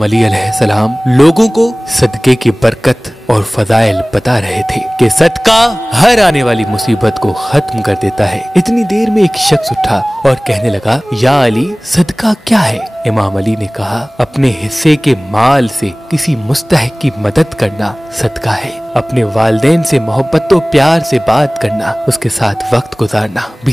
अली सलाम लोगों को सदके की बरकत और फजाइल बता रहे थे कि सदका हर आने वाली मुसीबत को खत्म कर देता है। इतनी देर में एक शख्स उठा और कहने लगा, या अली, सदका क्या है? इमाम अली ने कहा, अपने हिस्से के माल से किसी मुस्तहक की मदद करना सदका है। अपने वालदेन से मोहब्बत प्यार से बात करना, उसके साथ वक्त गुजारना भी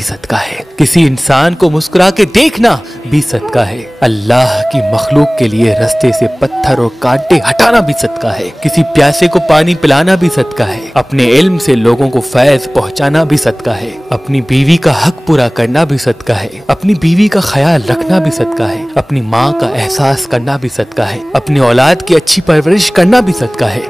सदका है। किसी इंसान को मुस्कुरा के देखना भी सदका है। अल्लाह की मखलूक के लिए रस्ते से पत्थर और कांटे हटाना भी सदका है। किसी प्यासे को पानी पिलाना भी सदका है। अपने इल्म से लोगों को फैज पहुंचाना भी सदका है। अपनी बीवी का हक पूरा करना भी सदका है। अपनी बीवी का ख्याल रखना भी सदका है। अपनी माँ का एहसास करना भी सदका है अपनी औलाद की अच्छी परवरिश करना भी सदका है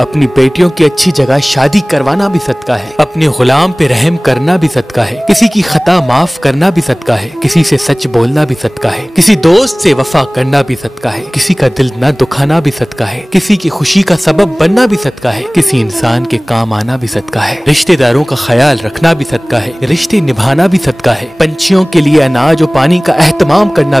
अपनी बेटियों की अच्छी जगह शादी करवाना भी सदका है अपने गुलाम पे रहम करना भी सदका है किसी की खता माफ़ करना भी सदका है किसी से सच बोलना भी सदका है किसी दोस्त से वफा करना भी सदका है किसी का दिल न दुखाना भी सदका है किसी की खुशी का सबब बनना भी सदका है किसी इंसान के काम आना भी सदका है रिश्तेदारों का ख्याल रखना भी सदका है रिश्ते निभाना भी सदका है पंछियों के लिए अनाज और पानी का एहतमाम करना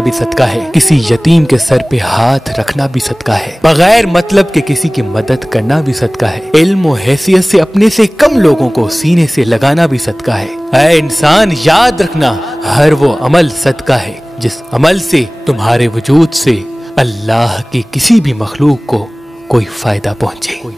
भी सदका है किसी यतीम के सर पे हाथ रखना भी सदका है। बगैर मतलब के किसी की मदद करना भी सदका है। इल्म हैसियत से अपने से कम लोगों को सीने से लगाना भी सदका है। ऐ इंसान, याद रखना, हर वो अमल सदका है, जिस अमल से तुम्हारे वजूद से अल्लाह की किसी भी मखलूक को कोई फ़ायदा पहुँचे। कोई